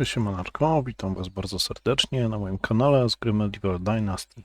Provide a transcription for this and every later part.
Cześć Siemaneczko, witam Was bardzo serdecznie na moim kanale z gry Medieval Dynasty.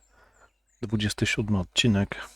27 odcinek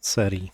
serii.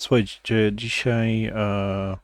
Słuchajcie, dzisiaj e,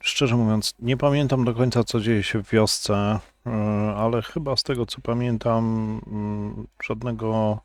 szczerze mówiąc nie pamiętam do końca co dzieje się w wiosce, e, ale chyba z tego co pamiętam mm, żadnego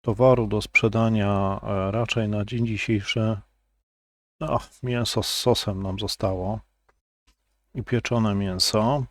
towaru do sprzedania e, raczej na dzień dzisiejszy. No, mięso z sosem nam zostało i pieczone mięso.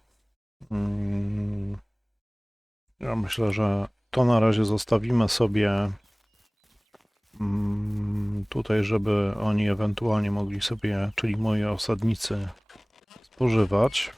Mm, Ja myślę, że to na razie zostawimy sobie mm, tutaj, żeby oni ewentualnie mogli sobie, czyli moi osadnicy, spożywać.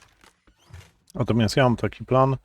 Natomiast ja mam taki plan,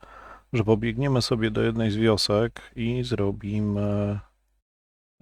że pobiegniemy sobie do jednej z wiosek i zrobimy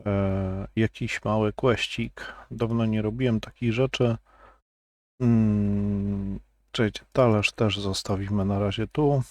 e, jakiś mały kłeścik. Dawno nie robiłem takich rzeczy. Mm, Czekajcie, talerz też zostawimy na razie tu.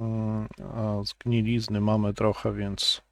Mm, A zgnilizny mamy trochę, więc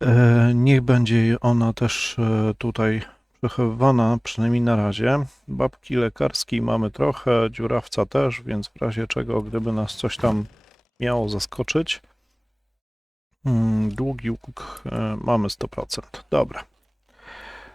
e, niech będzie ona też e, tutaj przechowywana, przynajmniej na razie. Babki lekarskiej mamy trochę, dziurawca też, więc w razie czego, gdyby nas coś tam miało zaskoczyć. Mm, Długi łuk e, mamy 100%. Dobra.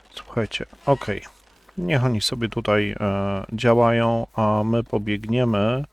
Słuchajcie, okej. Niech oni sobie tutaj e, działają, a my pobiegniemy.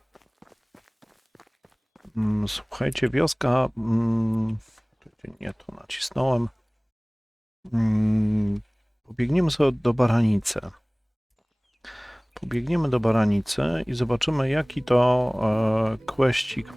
Mm, słuchajcie, wioska. Mm, nie, to nacisnąłem. Mm, pobiegniemy sobie do Baranicy. Pobiegniemy do Baranicy i zobaczymy, jaki to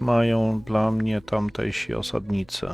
e, mają dla mnie tamtejsi osadnicy.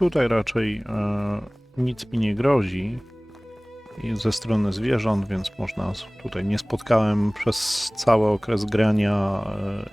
Tutaj raczej e, nic mi nie grozi ze strony zwierząt, więc można tutaj nie spotkałem przez cały okres grania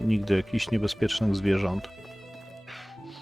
e, nigdy jakichś niebezpiecznych zwierząt.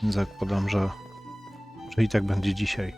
Zakładam, że, że i tak będzie dzisiaj.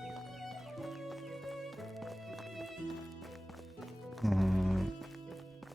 Mm.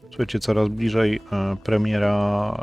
Słuchajcie, coraz bliżej e, premiera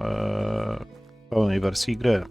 pełnej wersji gry.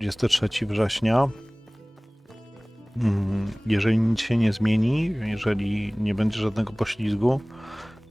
23 września. Mm, Jeżeli nic się nie zmieni, jeżeli nie będzie żadnego poślizgu,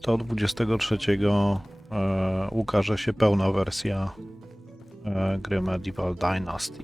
to 23 e, ukaże się pełna wersja e, gry Medieval Dynasty.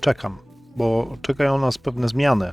Czekam, bo czekają nas pewne zmiany.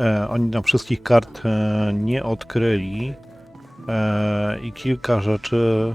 E, oni na wszystkich kart nie odkryli i kilka rzeczy,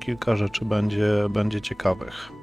kilka rzeczy będzie, będzie ciekawych.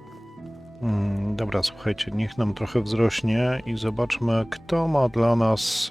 Mm, Dobra, słuchajcie, niech nam trochę wzrośnie i zobaczmy, kto ma dla nas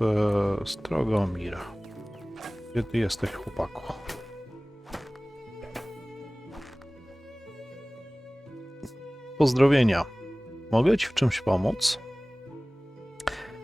e, Strogomir. Gdzie ty jesteś, chłopaku? Pozdrowienia. Mogę ci w czymś pomóc?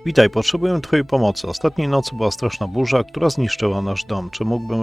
Witaj, potrzebuję twojej pomocy. Ostatniej nocy była straszna burza, która zniszczyła nasz dom. Czy mógłby,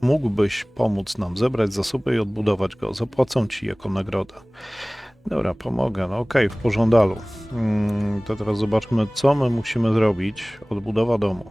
mógłbyś pomóc nam zebrać zasoby i odbudować go? Zapłacę ci jako nagrodę. Dobra, pomogę. No okej, w pożądalu. Mm, to teraz zobaczmy, co my musimy zrobić. Odbudowa domu.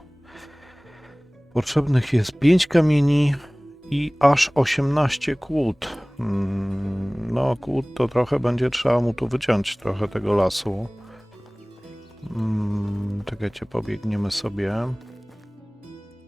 Potrzebnych jest 5 kamieni i aż 18 kłód. Mm, no, kłód to trochę będzie trzeba mu tu wyciąć trochę tego lasu. Mm, czekajcie, pobiegniemy sobie.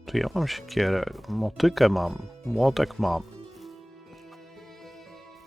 Czy ja mam siekierę? Motykę mam, młotek mam.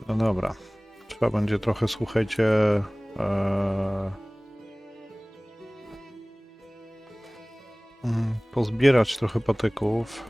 No dobra. Trzeba będzie trochę, słuchajcie, e, mm, pozbierać trochę patyków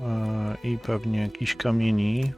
e, i pewnie jakiś kamieni.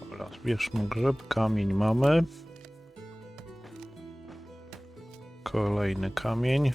Dobra, zbierzmy grzyb, kamień mamy. Kolejny kamień.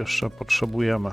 Jeszcze potrzebujemy?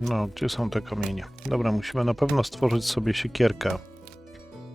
No, gdzie są te kamienie? Dobra, musimy na pewno stworzyć sobie siekierkę.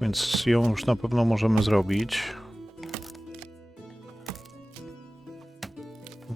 Więc ją już na pewno możemy zrobić.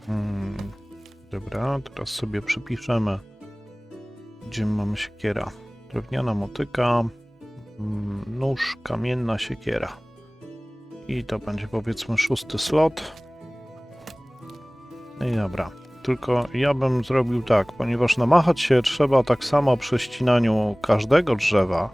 Hmm, dobra, teraz sobie przypiszemy, gdzie mamy siekiera. Drewniana motyka, mm, nóż, kamienna siekiera. I to będzie powiedzmy szósty slot. No i dobra. Tylko ja bym zrobił tak, ponieważ namachać się trzeba tak samo przy ścinaniu każdego drzewa,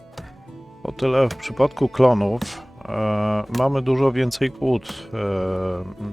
o tyle w przypadku klonów e, mamy dużo więcej kłód, e,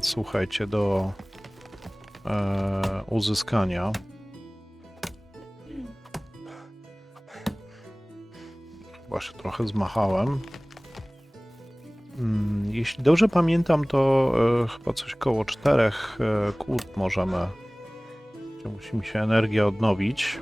słuchajcie, do e, uzyskania. Chyba się trochę zmachałem. Mm, Jeśli dobrze pamiętam, to e, chyba coś koło czterech e, kłód możemy. gdzie Musi mi się energia odnowić.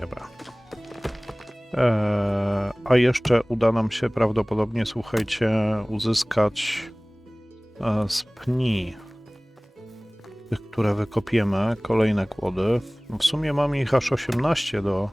Dobra. E, a jeszcze uda nam się prawdopodobnie, słuchajcie, uzyskać e, z pni tych, które wykopiemy, kolejne kłody. W sumie mamy ich aż 18 do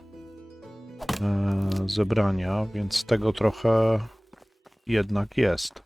e, zebrania, więc tego trochę jednak jest.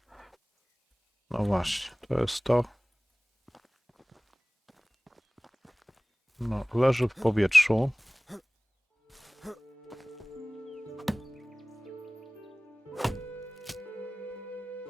No właśnie, to jest to. No, leży w powietrzu.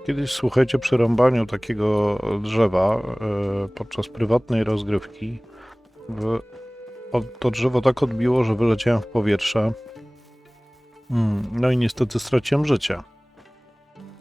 Kiedyś, słuchajcie, przy rąbaniu takiego drzewa e, podczas prywatnej rozgrywki to drzewo tak odbiło, że wyleciałem w powietrze. Mm, no i niestety straciłem życie.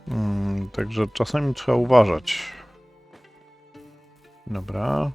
Mm, także czasami trzeba uważać. Dobra.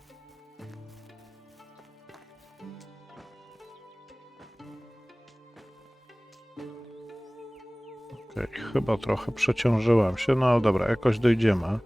Okej, chyba trochę przeciążyłem się, no ale dobra, jakoś dojdziemy.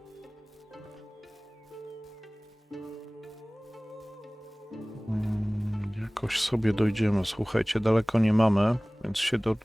Mm, Jakoś sobie dojdziemy, słuchajcie, daleko nie mamy, więc się do,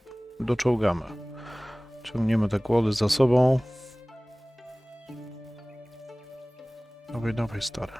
doczołgamy. Ciągniemy te kłody za sobą. Dawaj, dawaj, stary.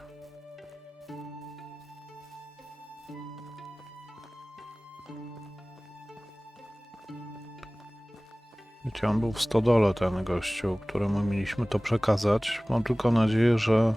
Wiecie, on był w stodole, ten gościu, któremu mieliśmy to przekazać. Mam tylko nadzieję, że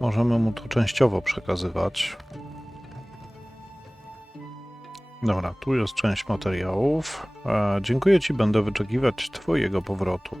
możemy mu to częściowo przekazywać. Dobra, tu jest część materiałów. E, dziękuję Ci, będę wyczekiwać Twojego powrotu.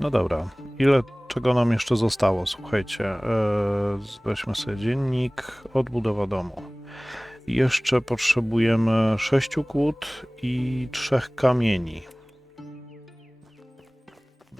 No dobra, ile czego nam jeszcze zostało? Słuchajcie, e, weźmy sobie dziennik, odbudowa domu. Jeszcze potrzebujemy sześciu kłód i trzech kamieni.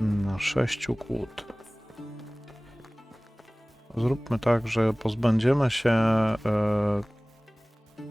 Na sześciu kłód. Zróbmy tak, że pozbędziemy się e,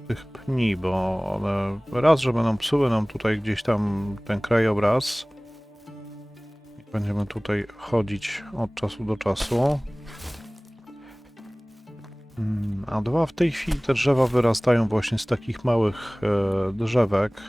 tych pni, bo one raz, że będą psuły nam tutaj gdzieś tam ten krajobraz. Będziemy tutaj chodzić od czasu do czasu. Mm, A dwa, w tej chwili te drzewa wyrastają właśnie z takich małych e, drzewek,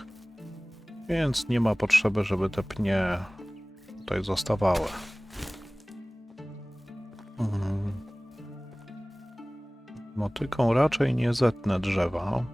więc nie ma potrzeby, żeby te pnie tutaj zostawały. Mm. Motyką raczej nie zetnę drzewa.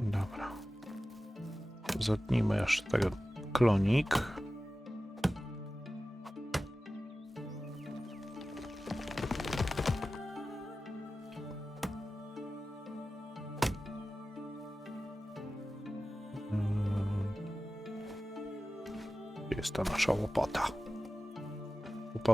Dobra. Zetnijmy jeszcze tego klonik.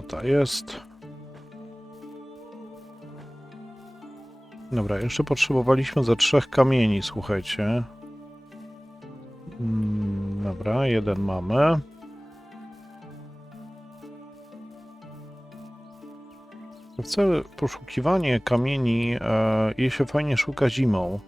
Łopata jest. Dobra, jeszcze potrzebowaliśmy ze trzech kamieni, słuchajcie. Mm, Dobra, jeden mamy. W celu poszukiwanie kamieni e, je się fajnie szuka zimą,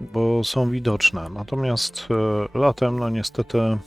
bo są widoczne. Natomiast e, latem, no niestety,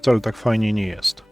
wcale tak fajnie nie jest.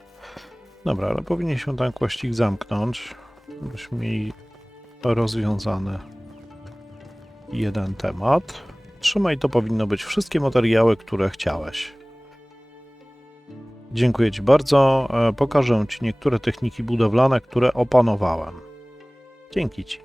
Dobra, ale powinniśmy ten kłaścik zamknąć, byśmy mieli rozwiązany jeden temat. Trzymaj, to powinno być wszystkie materiały, które chciałeś. Dziękuję Ci bardzo. E, Pokażę Ci niektóre techniki budowlane, które opanowałem. Dzięki Ci.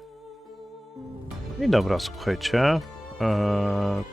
I dobra, słuchajcie. E,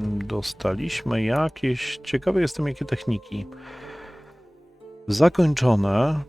Dostaliśmy jakieś. Ciekawy jestem, jakie techniki. Zakończone.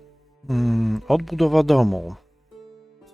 Mm, Odbudowa domu.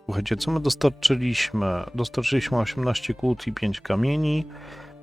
Słuchajcie, co my dostarczyliśmy? Dostarczyliśmy 18 kłód i 5 kamieni.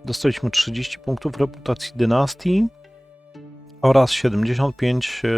Dostaliśmy 30 punktów reputacji dynastii oraz 75 e,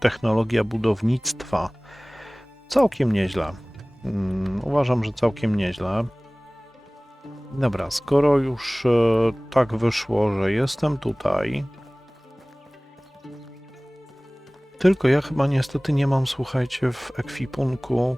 technologia budownictwa. Całkiem nieźle. Mm, Uważam, że całkiem nieźle. Dobra, skoro już e, tak wyszło, że jestem tutaj. Tylko ja chyba niestety nie mam, słuchajcie, w ekwipunku.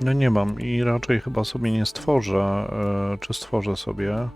No nie mam i raczej chyba sobie nie stworzę, e, czy stworzę sobie.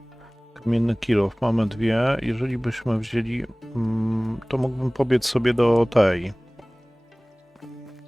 Kamienny kilof, mamy dwie. Jeżeli byśmy wzięli, mm, to mógłbym pobiec sobie do tej.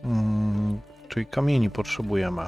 Mm, czyli kamieni potrzebujemy.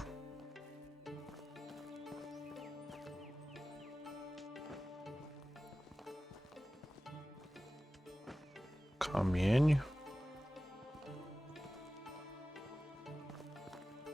Kamień.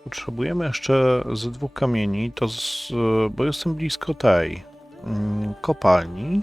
Potrzebujemy jeszcze ze dwóch kamieni, to z, bo jestem blisko tej mm, kopalni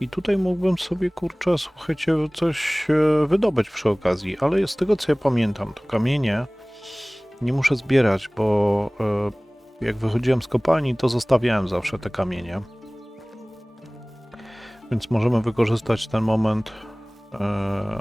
i tutaj mógłbym sobie, kurczę, słuchajcie, coś e, wydobyć przy okazji, ale z tego co ja pamiętam, to kamienie nie muszę zbierać, bo e, jak wychodziłem z kopalni, to zostawiałem zawsze te kamienie. Więc możemy wykorzystać ten moment,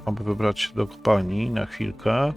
aby wybrać się do kopalni na chwilkę.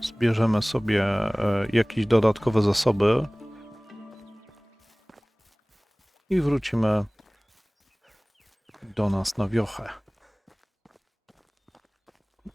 Zbierzemy sobie e, jakieś dodatkowe zasoby i wrócimy do nas na wiochę.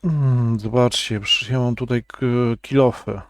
Mm, Zobaczcie, przecież ja mam tutaj kilofy.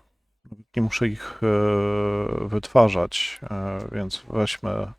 Nie muszę ich e, wytwarzać, e, więc weźmy,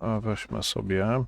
e, weźmy sobie,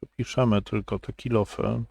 przypiszemy tylko te kilofy.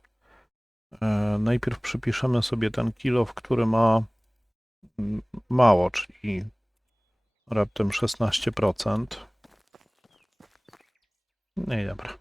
E, Najpierw przypiszemy sobie ten kilof, który ma mało, czyli raptem 16%. No i dobra.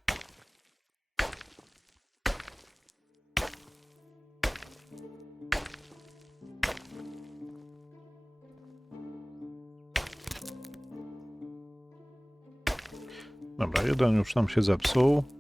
Dobra, jeden już nam się zepsuł.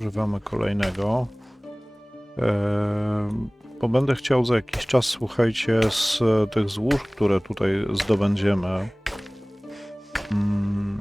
Używamy kolejnego. Eee, bo będę chciał za jakiś czas, słuchajcie, z e, tych złóż, które tutaj zdobędziemy. Mm,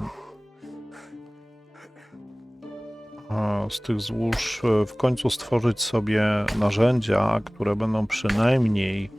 z tych złóż e, w końcu stworzyć sobie narzędzia, które będą przynajmniej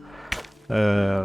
e,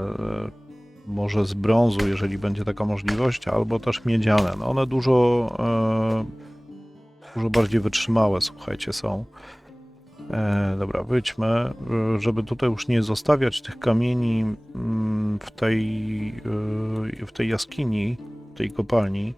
może z brązu, jeżeli będzie taka możliwość, albo też miedziane. No one dużo, dużo bardziej wytrzymałe, słuchajcie, są. E, dobra, wyjdźmy, e, żeby tutaj już nie zostawiać tych kamieni mm, w tej, e, w tej jaskini, w tej kopalni.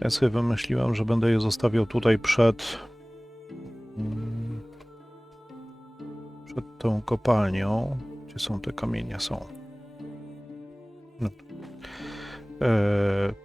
Ja sobie wymyśliłem, że będę je zostawiał tutaj przed mm, przed tą kopalnią. Gdzie są te kamienie? Są.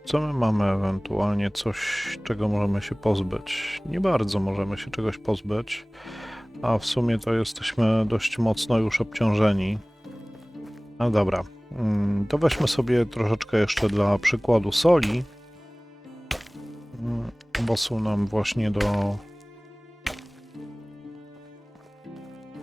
Co my mamy ewentualnie? Coś, czego możemy się pozbyć? Nie bardzo możemy się czegoś pozbyć, a w sumie to jesteśmy dość mocno już obciążeni. No dobra, Mm, to weźmy sobie troszeczkę jeszcze dla przykładu soli, Mm, bo są nam właśnie do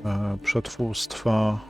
e, przetwórstwa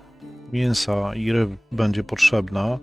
mięsa i ryb będzie potrzebna.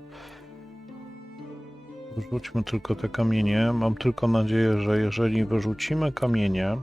Wyrzućmy tylko te kamienie. Mam tylko nadzieję, że jeżeli wyrzucimy kamienie,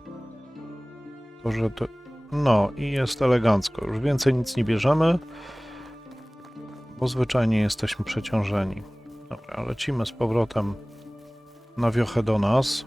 to że to. No i jest elegancko. Już więcej nic nie bierzemy, bo zwyczajnie jesteśmy przeciążeni. Dobra, lecimy z powrotem na wiochę do nas.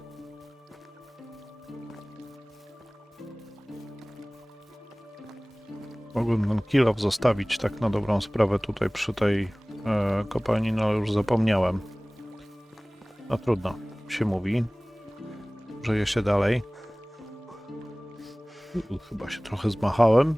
Mogłem ten kilof zostawić tak na dobrą sprawę tutaj przy tej e, kopalni, no ale już zapomniałem. No trudno, się mówi. Żyje się dalej. Chyba się trochę zmachałem.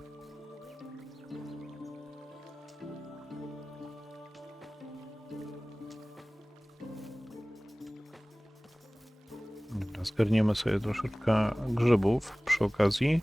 Zgarniemy sobie troszeczkę grzybów przy okazji.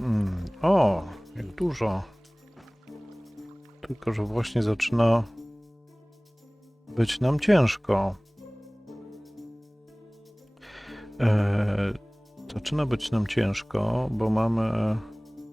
Mm, o, jak dużo. Tylko, że właśnie zaczyna być nam ciężko. E, zaczyna być nam ciężko, bo mamy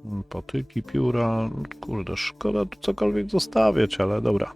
Mm, Patyki, pióra. Kurde, szkoda tu cokolwiek zostawiać, ale dobra.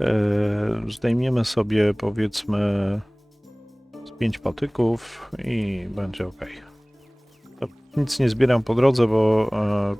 Eee, zdejmiemy sobie powiedzmy z pięć patyków i będzie ok. Nic nie zbieram po drodze, bo e,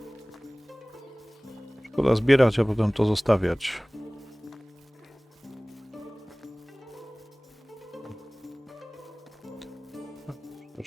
szkoda zbierać, a potem to zostawiać.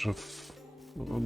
Że w,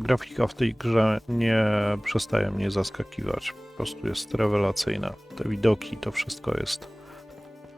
grafika w tej grze nie przestaje mnie zaskakiwać. Po prostu jest rewelacyjna. Te widoki, to wszystko jest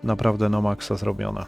naprawdę na maksa zrobione.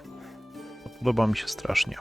Podoba mi się strasznie.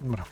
Dobra.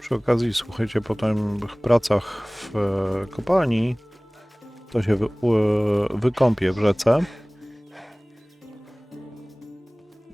Przy okazji, słuchajcie, po tych pracach w e, kopalni to się wy, e, wykąpię w rzece.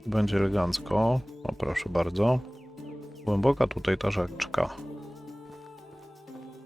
Będzie elegancko. O, proszę bardzo. Głęboka tutaj ta rzeczka.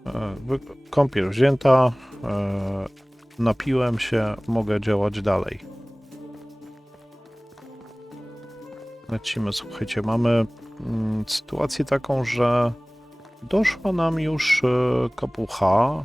E, wy- Kąpiel wzięta. e, Napiłem się, mogę działać dalej. Lecimy, słuchajcie, mamy mm, sytuację taką, że doszła nam już e, kapucha.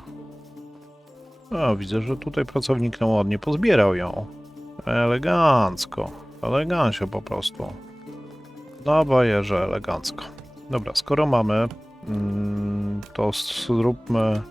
A, widzę, że tutaj pracownik nam ładnie pozbierał ją. Elegancko. Elegancio po prostu. Na bajerze elegancko. Dobra, skoro mamy, mm, to zróbmy,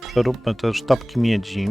przeróbmy te sztabki miedzi.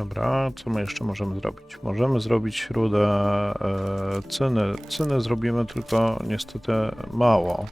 Dobra, co my jeszcze możemy zrobić? Możemy zrobić rudę e, cyny. Cyny zrobimy tylko niestety mało.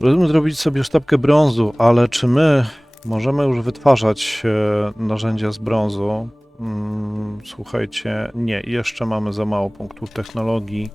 Możemy zrobić sobie sztabkę brązu, ale czy my możemy już wytwarzać e, narzędzia z brązu? Mm, słuchajcie, nie, jeszcze mamy za mało punktów technologii.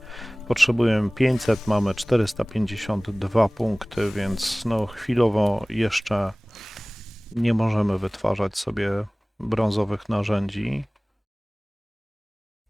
Potrzebujemy 500, mamy 452 punkty, więc no chwilowo jeszcze nie możemy wytwarzać sobie brązowych narzędzi.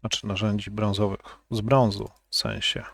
Znaczy narzędzi brązowych z brązu w sensie.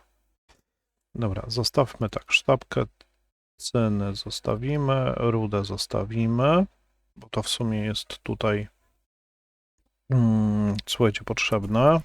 Dobra, zostawmy tak sztabkę Cyny zostawimy, rudę zostawimy, bo to w sumie jest tutaj, mm, słuchajcie, potrzebne.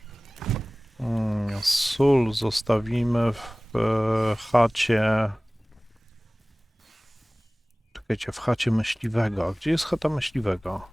Mm, sól zostawimy w e, chacie. Czekajcie, w chacie myśliwego. Gdzie jest chata myśliwego?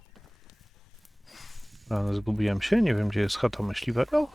Rany, zgubiłem się, nie wiem gdzie jest chata myśliwego.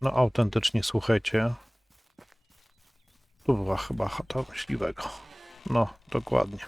No autentycznie, słuchajcie, tu była chyba chata myśliwego. No, dokładnie.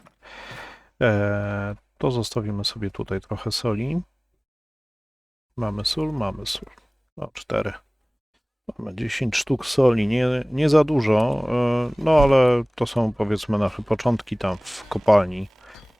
Eee, to zostawimy sobie tutaj trochę soli. Mamy sól, mamy sól. No, cztery. Mamy 10 sztuk soli, nie, nie za dużo, e, no ale to są powiedzmy nasze początki tam w kopalni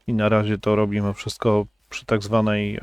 i na razie to robimy wszystko przy tak zwanej, e,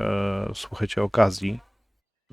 słuchajcie, okazji.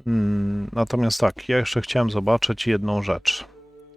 Mm, Natomiast tak, ja jeszcze chciałem zobaczyć jedną rzecz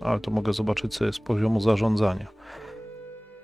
ale to mogę zobaczyć sobie z poziomu zarządzania.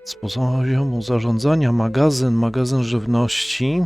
Z poziomu zarządzania magazyn, magazyn żywności.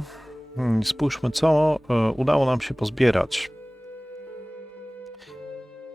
Hmm, Spójrzmy, co e, udało nam się pozbierać.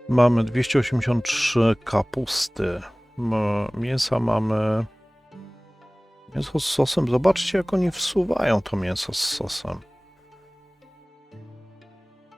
Mamy 283 kapusty. Mięsa mamy. Mięso z sosem. Zobaczcie, jak oni wsuwają to mięso z sosem.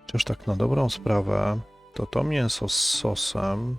Chociaż tak na dobrą sprawę, to to mięso z sosem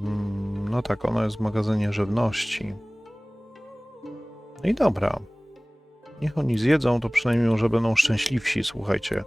Mm, No tak, ono jest w magazynie żywności. No i dobra. Niech oni zjedzą, to przynajmniej może będą szczęśliwsi, słuchajcie.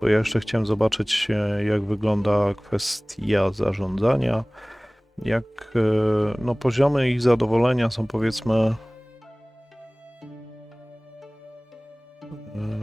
Bo ja jeszcze chciałem zobaczyć, e, jak wygląda kwestia zarządzania. Jak e, no, poziomy ich zadowolenia są powiedzmy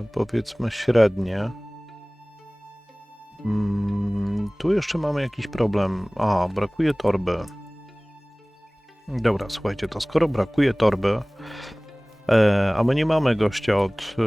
e, powiedzmy średnie. Mm, tu jeszcze mamy jakiś problem. A, brakuje torby. Dobra, słuchajcie, to skoro brakuje torby, e, a my nie mamy gościa od e,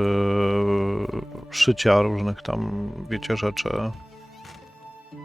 szycia różnych tam, wiecie, rzeczy,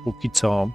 póki co,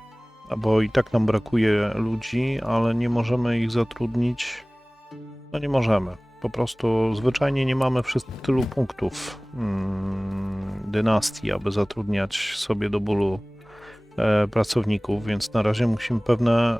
bo i tak nam brakuje ludzi, ale nie możemy ich zatrudnić. No nie możemy. Po prostu zwyczajnie nie mamy tylu punktów mm, dynastii, aby zatrudniać sobie do bólu e, pracowników, więc na razie musimy pewne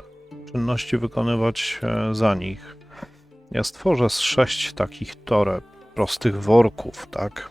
czynności wykonywać e, za nich. Ja stworzę z sześć takich toreb, prostych worków, tak?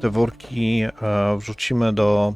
Te worki e, wrzucimy do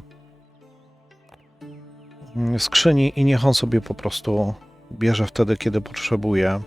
skrzyni i niech on sobie po prostu bierze wtedy, kiedy potrzebuje.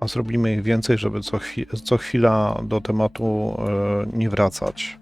A zrobimy ich więcej, żeby co, chwi co chwila do tematu e, nie wracać.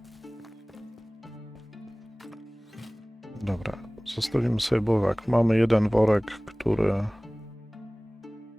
Dobra, zostawimy sobie worek. Mamy jeden worek, który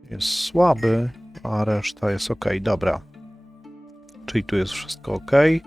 jest słaby, a reszta jest ok. Dobra. Czyli tu jest wszystko ok. Eee,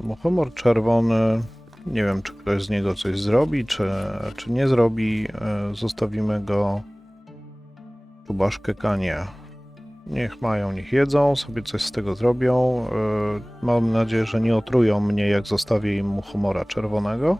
Muchomor czerwony. Nie wiem, czy ktoś z niego coś zrobi, czy, czy nie zrobi. Eee, zostawimy go. Czubaszkę nie. Niech mają, niech jedzą, sobie coś z tego zrobią. Eee, mam nadzieję, że nie otrują mnie, jak zostawię im muchomora czerwonego.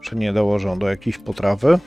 Czy nie dołożą do jakiejś potrawy.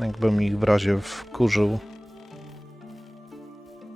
Jakbym ich w razie wkurzył,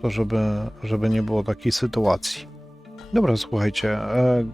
to żeby, żeby nie było takiej sytuacji. Dobra, słuchajcie. e,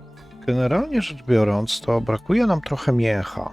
Generalnie rzecz biorąc, to brakuje nam trochę mięcha.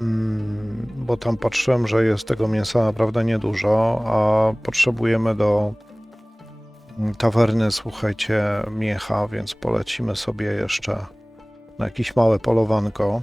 Mm, Bo tam patrzyłem, że jest tego mięsa naprawdę niedużo, a potrzebujemy do mm, tawerny, słuchajcie, mięcha, więc polecimy sobie jeszcze na jakieś małe polowanko.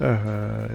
E,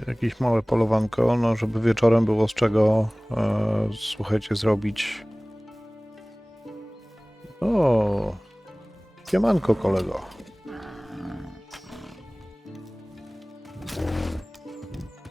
jakieś małe polowanko, no żeby wieczorem było z czego, e, słuchajcie, zrobić. O, siemanko kolego.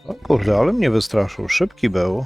O kurde, ale mnie wystraszył. Szybki był.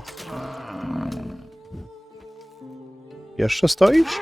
Jeszcze stoisz?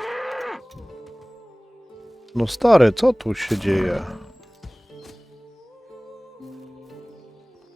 No stary, co tu się dzieje?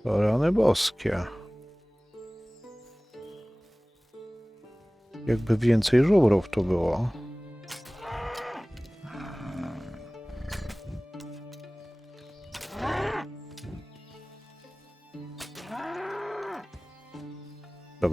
Rany boskie. Jakby więcej żubrów tu było.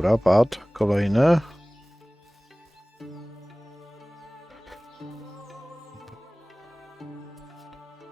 Dobra, pad. Kolejny.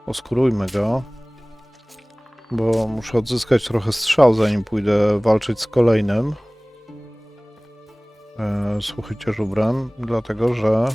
Oskurujmy go bo muszę odzyskać trochę strzał, zanim pójdę walczyć z kolejnym. E, słuchajcie, żubran, dlatego że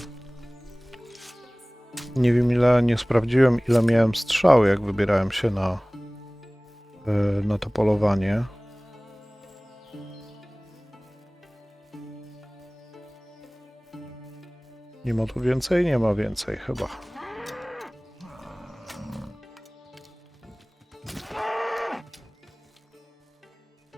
nie wiem ile, nie sprawdziłem ile miałem strzał, jak wybierałem się na, e, na to polowanie. Nie ma tu więcej? Nie ma więcej chyba.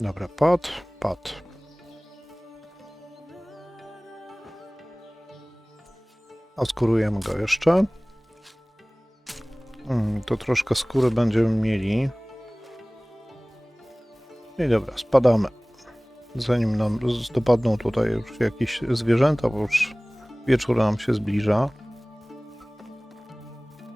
Dobra, pad, pad. Oskurujemy go jeszcze. Mm, to troszkę skóry będziemy mieli. I dobra, spadamy. Zanim nam dopadną tutaj już jakieś zwierzęta, bo już wieczór nam się zbliża.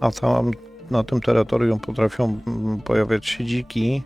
A tam na tym terytorium potrafią pojawiać się dziki.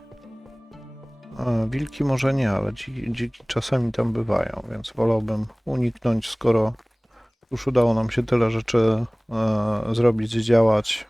A Wilki może nie, ale dziki, dziki czasami tam bywają, więc wolałbym uniknąć, skoro już udało nam się tyle rzeczy e, zrobić, zdziałać.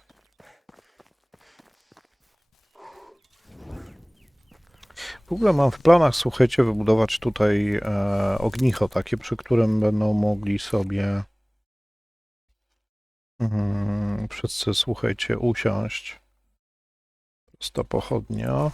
W ogóle mam w planach, słuchajcie, wybudować tutaj e, ognicho takie, przy którym będą mogli sobie Mm, wszyscy, słuchajcie, usiąść. Prosta pochodnia.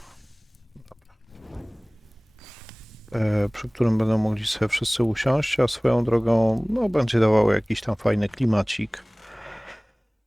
E, przy którym będą mogli sobie wszyscy usiąść, a swoją drogą no, będzie dawało jakiś tam fajny klimacik.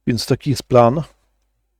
Więc taki jest plan.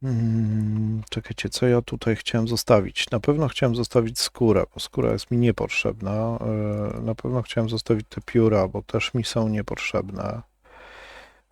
Mm, czekajcie, co ja tutaj chciałem zostawić? Na pewno chciałem zostawić skórę, bo skóra jest mi niepotrzebna. E, na pewno chciałem zostawić te pióra, bo też mi są niepotrzebne.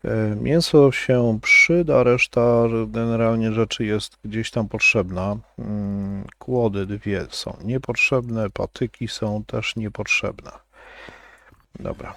E, Mięso się przyda, reszta generalnie rzeczy jest gdzieś tam potrzebna. Mm, Kłody dwie są niepotrzebne, patyki są też niepotrzebne. Dobra.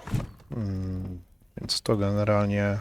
Mm, Więc to generalnie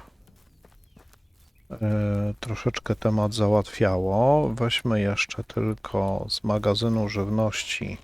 troszeczkę temat załatwiało. Weźmy jeszcze tylko z magazynu żywności.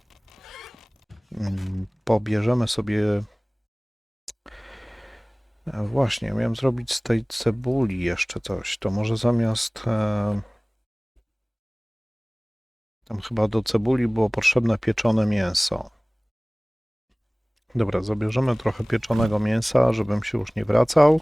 Mm, Pobierzemy sobie. E, Właśnie, miałem zrobić z tej cebuli jeszcze coś. To może zamiast. E, tam chyba do cebuli było potrzebne pieczone mięso. Dobra, zabierzemy trochę pieczonego mięsa, żebym się już nie wracał.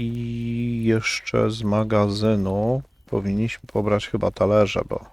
I jeszcze z magazynu powinniśmy pobrać chyba talerze, bo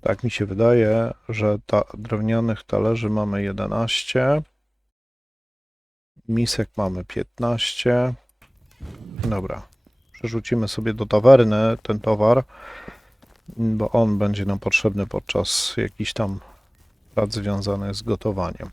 tak mi się wydaje, że ta, drewnianych talerzy mamy 11, misek mamy 15. Dobra, przerzucimy sobie do tawerny ten towar, bo on będzie nam potrzebny podczas jakichś tam prac związanych z gotowaniem.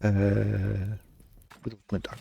Eee, zróbmy tak.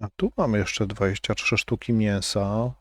A tu mamy jeszcze 23 sztuki mięsa.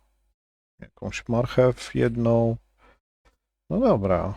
Jakąś marchew jedną. No dobra.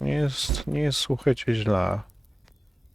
Nie jest, nie jest słuchajcie źle.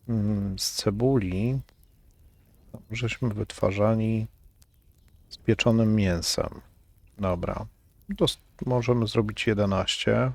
Mm, Z cebuli żeśmy wytwarzali z pieczonym mięsem. Dobra. To s- możemy zrobić 11.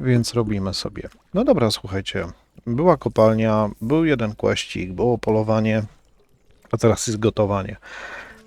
Więc robimy sobie. No dobra, słuchajcie. Była kopalnia, był jeden kłaścik, było polowanie, a teraz jest gotowanie.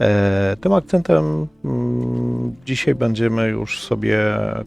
E, tym akcentem mm, dzisiaj będziemy już sobie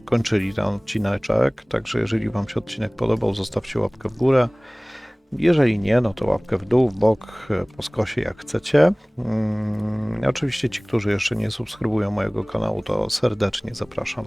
kończyli ten odcineczek, także jeżeli Wam się odcinek podobał, zostawcie łapkę w górę. Jeżeli nie, no to łapkę w dół, w bok, e, po skosie jak chcecie. Mm, oczywiście ci, którzy jeszcze nie subskrybują mojego kanału, to serdecznie zapraszam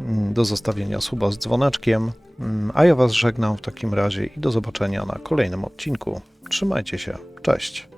mm, do zostawienia suba z dzwoneczkiem. Mm, A ja Was żegnam w takim razie i do zobaczenia na kolejnym odcinku. Trzymajcie się. Cześć.